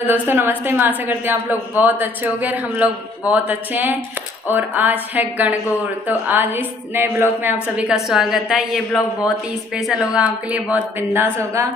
तो दोस्तों, नमस्ते, मैं आशा करती हूँ आप लोग बहुत अच्छे हो गए हम लोग बहुत अच्छे हैं। और आज है गणगौर। तो आज इस नए ब्लॉग में आप सभी का स्वागत है। ये ब्लॉग बहुत ही स्पेशल होगा, आपके लिए बहुत बिंदास होगा।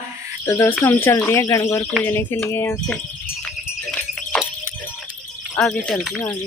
तो दोस्तों, हम चल रहे हैं गणगौर पूजने के लिए यहाँ से। आगे चलती हूँ, आगे।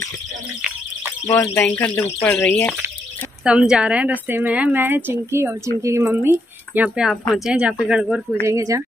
बहुत भयंकर धूप पड़ रही है। तो हम जा रहे हैं रस्ते में। मैं चिंकी और चिंकी की मम्मी यहाँ पे आप पहुँचे हैं जहाँ पे गणगौर पूजेंगे जहाँ।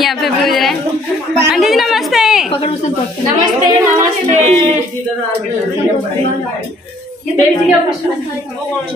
यहाँ पे पूज रहे हैं। आंटी जी नमस्ते। नमस्ते नमस्ते।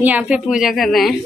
यहाँ पे पूजा कर रहे हैं।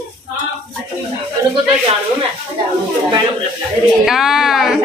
हाँ।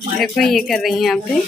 देखो ये कर रही हैं यहाँ पे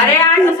अरे बजे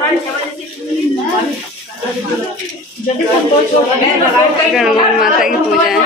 गणगौर माता की पूजा है।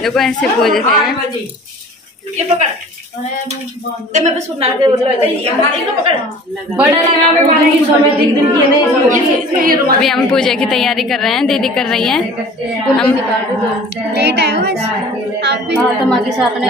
देखो ऐसे पूजते हैं। ये पकड़। ते मैं बस सुना के हमारी बड़ा लगा एक दिन की नहीं ये इसमें ये रुमाल अभी हम पूजा की तैयारी कर रहे हैं दीदी कर रही है। हम लेट आए हो आप भी? हाँ तुम्हारे साथ ने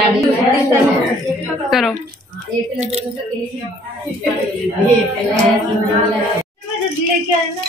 करो। लेके आए ना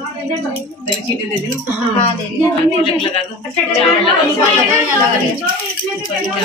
चीटी दे हाँ दे हाँ लगा दो चावल लगा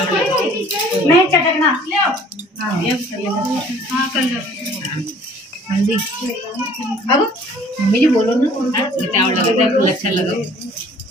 दो नहीं चटकना। ये कर हाँ कर लो। हल्दी अब मम्मी जी बोलो ना। चावल लगा दो अच्छा लगा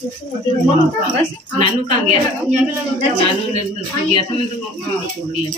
नानू कहाँ गया? नानू ने गया था मैं तो हाँ, छोड़ लिया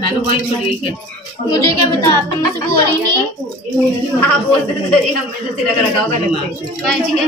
नानू वहीं छोड़ गई क्या मुझे क्या पता आप मुझसे बोल ही। नहीं आप बोलते थे तरी हम में से रखा होगा। मैं ठीक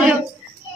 है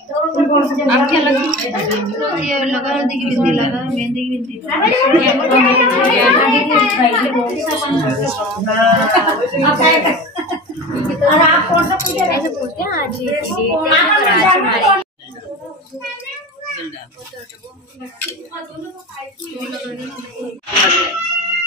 ये लो लच्छा मार गया आप क्या लगा ये लगा हल्दी की बिंदी लगा मेहंदी की बिंदी। और आप कौन सा पूजा ऐसे पूछते हैं? आज ये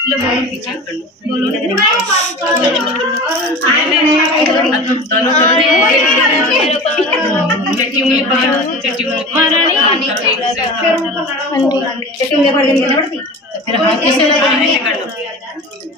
लो बोलो पीछे कर लो अब तुम दोनों करो चट्टी उंगली पकड़ो चट्टी उंगली महारानी फिर हाथ से ऐसे कर लो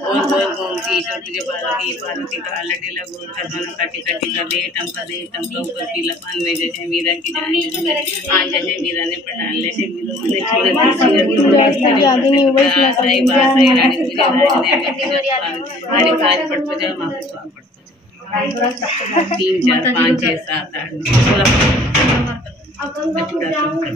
गोल गोल घूमती सब तुझे पार्वती पार्वती का लटे लगो दोनों काटी काटी का दे टम दे टम ऊपर पीला पान में जैसे मीरा की जान आज जैसे मीरा ने पठान ले। से मीरा ने सही बात सही रानी तुझे रानी काज पड़तो जाओ माँ को स्वाग पड़तो जाओ। तीन चार पाँच छः सात आठ नौ सोलह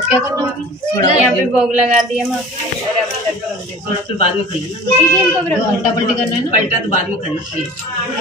यहाँ पे भोग लगा दिया माँ। फिर बाद में करना है ना? पलटा तो बाद में करना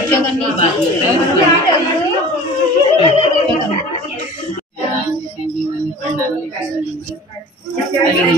क्या करनी बाद में गली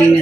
में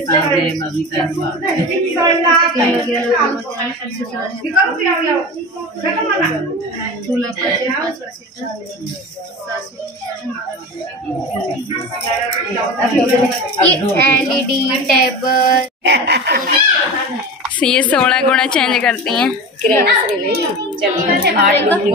एलईडी टेबल ये सोलह गुना चेंज करती हैं।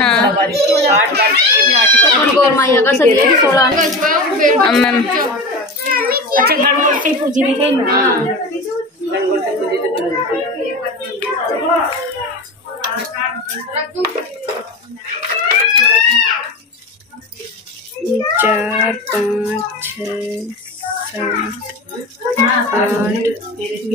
हाँ। गौर माया का सभी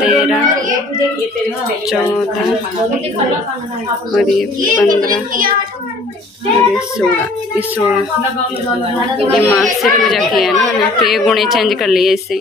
तेरह, चौदह और ये पंद्रह और सोलह सोलह ये माँ से पूजा किया है ना तो ये गुणे चेंज कर लिए इससे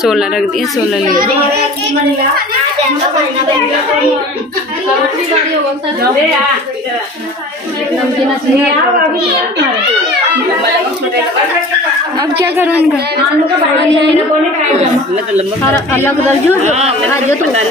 सोलह रख दिए, सोलह ले अब क्या करूँ इनका? अलग दर्जो आज तो पता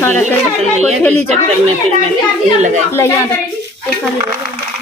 सारा है।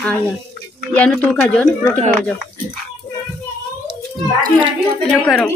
हाँ तू खा जाओ रोटी खा जाओ। जो करो।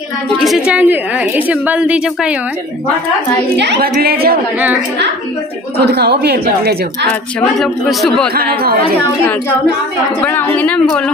इसे चेंज इसे बल दी जब खाई हो बदले जाओ। खुद खाओ फिर बदले जाओ। अच्छा मतलब सुबह होता है। अच्छा। बनाऊँगी ना बोलो।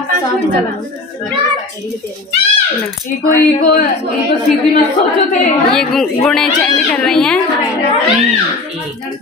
ये गुणे चेंज कर रही हैं।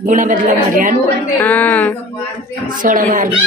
गुना बदला मारिया हाँ। सोलह बार। में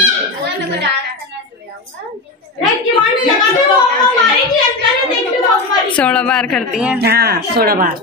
सोलह बार करती हैं। हाँ सोलह बार।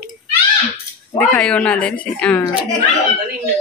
दिखाई हो ना देर से हाँ।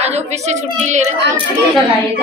आज ऑफ़िस से छुट्टी ले रहे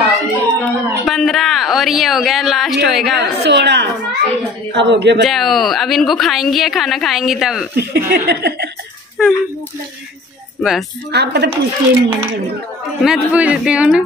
पंद्रह और ये हो गया लास्ट होएगा। सोलह। अब हो गया जाओ अब इनको खाएँगी या खाना खाएँगी तब? बस। आपका तो पूछती नहीं है मैं तो पूछती हूँ ना।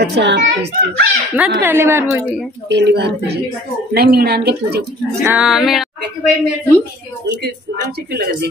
अच्छा आप पूछती मैं तो पहली बार पूछी है। पहली बार पूछी। नहीं मीनान के पूछे हाँ मेरा उनके एकदम से क्यों लगा दी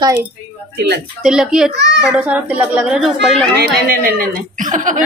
काई? तिलक। तिलक ही बड़ो सारा तिलक लग रहा है जो ऊपर ही लगा नहीं नहीं नहीं नहीं नहीं।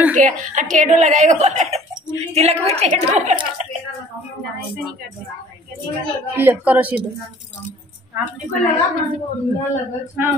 नहीं टेढ़ो लगाएगा तिलक में टेढ़ो। ले करो सीधे।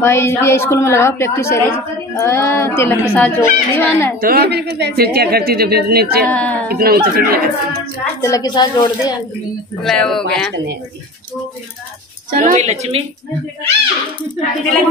भाई ये स्कूल में लगाओ प्रैक्टिस है तिलक के साथ जोड़। नहीं है तो फिर क्या करती तो फिर इतने हाँ। इतना ऊँचा थोड़ी तिलक के साथ जोड़ दिया। हो गया। चलो। लक्ष्मी? तिलक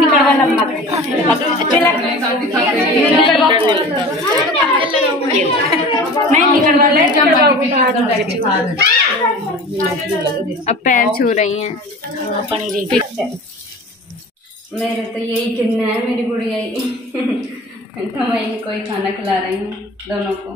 नहीं निकलवा ले अब पैर छू रही हैं। पनीर मेरे तो यही किन्ना है मेरी गुड़िया ही। तो मैं इनको ही खाना खिला रही हूँ दोनों को।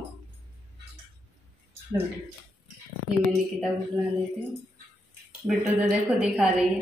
ये मैं निकिता को खिला देती हूँ। बिट्टू तो देखो दिखा रही है।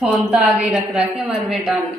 फ़ोन तो आगे ही रख रखे हमारे बेटा ने।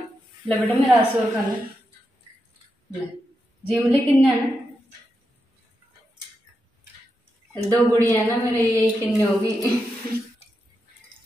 ले बेटा मेरा आँसू खा ले ले जिमली किन्ने है? ना दो गुड़िया ना मेरे यही किन्ने होगी।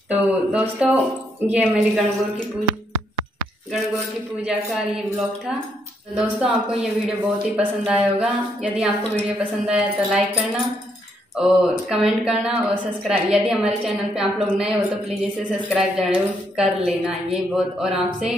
तो दोस्तों, ये मेरी गणगौर की पूजा, गणगौर की पूजा का ये ब्लॉग था। तो दोस्तों, आपको ये वीडियो बहुत ही पसंद आया होगा। यदि आपको वीडियो पसंद आया तो लाइक करना और कमेंट करना और सब्सक्राइब। यदि हमारे चैनल पे आप लोग नए हो तो प्लीज़ इसे सब्सक्राइब ज़रूर कर लेना। ये बहुत और आपसे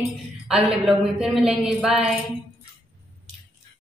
अगले ब्लॉग में फिर मिलेंगे। बाय।